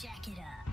Jack it up.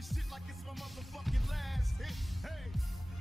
this shit like it's my motherfucking last hit. Hey,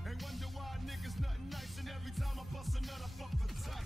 they wonder why niggas nothing nice, and every time I bust another fuck for tight.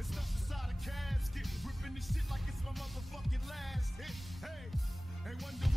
It's stuff inside a casket, ripping this shit like it's my motherfucking last hit. Hey, they wonder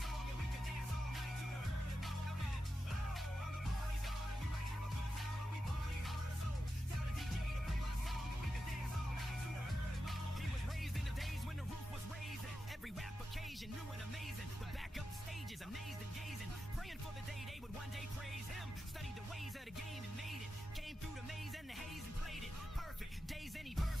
occasion, new and amazing. The backup stages, amazed and gazing, praying for the day they would one day praise him. Studied the ways of the game and made it. Came through the maze and the haze and played it perfect. Days any perfect.